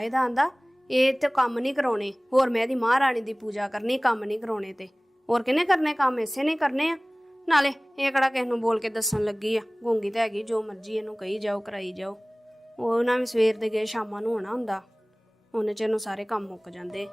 ਇਹਦਾ ਆਂਦਾ, ਇਹ ਤੇ ਕੰਮ ਨਹੀਂ ਕਰਾਉਣੇ। ਹੋਰ ਮੈਂ ਇਹਦੀ ਮਹਾਰਾਣੀ ਦੀ ਪੂਜਾ ਕਰਨੀ, ਕੰਮ ਨਹੀਂ ਕਰਾਉਣੇ ਤੇ। ਹੋਰ ਕਿਹਨੇ ਕਰਨੇ ਕੰਮ? ਇਸੇ ਨੇ ਕਰਨੇ ਆ। ਨਾਲੇ ਇਹ ਕਿਹੜਾ ਕਿਸ ਨੂੰ ਬੋਲ ਕੇ ਦੱਸਣ ਲੱਗੀ ਆ? ਗੂੰਗੀ ਤਾਂ ਹੈਗੀ, ਜੋ ਮਰਜ਼ੀ ਇਹਨੂੰ ਕਹੀ ਜਾਓ, ਕਰਾਈ ਜਾਓ। ਉਹ ਨਾ ਵੀ ਸਵੇਰ ਦੇ ਗਏ, ਸ਼ਾਮਾਂ ਨੂੰ ਹੋਣਾ ਹੁੰਦਾ। ਉਹਨੇ ਚ ਇਹਨੂੰ ਸਾਰੇ ਕੰਮ ਮੁੱਕ ਜਾਂਦੇ।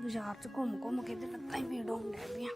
ਬਾਜ਼ਾਰ ਚ ਘੁੰਮ ਘੁੰਮ ਕੇ ਤੇ ਲੱਤਾਂ ਹੀ ਪੀੜ ਹੋਣ ਲੱਗ ਪਈਆਂ।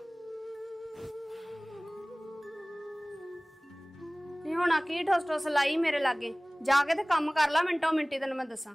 ਹੁਣ ਕੀ ਠੋਸ ਠੋਸ ਲਾਈ ਮੇਰੇ ਲਾਗੇ? ਜਾ ਕੇ ਤੇ ਕੰਮ ਕਰ ਲੈ ਮਿੰਟੋ ਮਿੰਟੀ, ਤੈਨੂੰ ਮੈਂ ਦੱਸਾਂ।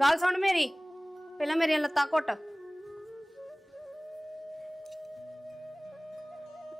ਗੱਲ ਸੁਣ ਮੇਰੀ। ਪਹਿਲਾਂ ਮੇਰੀਆਂ ਲੱਤਾਂ ਘੁੱਟ।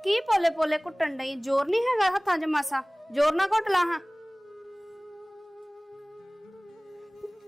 ਕੀ ਪੋਲੇ ਪੋਲੇ ਘੁੱਟਣ ਡਈ? ਜ਼ੋਰ ਨਹੀਂ ਹੈਗਾ ਹੱਥਾਂ 'ਚ ਮਾਸਾ? ਜ਼ੋਰ ਨਾ ਘੁੱਟ ਲਾ, ਹਾਂ।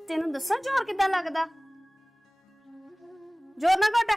ਤੈਨੂੰ ਦੱਸਾਂ ਜ਼ੋਰ ਕਿੱਦਾਂ ਲੱਗਦਾ? ਜ਼ੋਰ ਨਾ ਘੁੱਟ।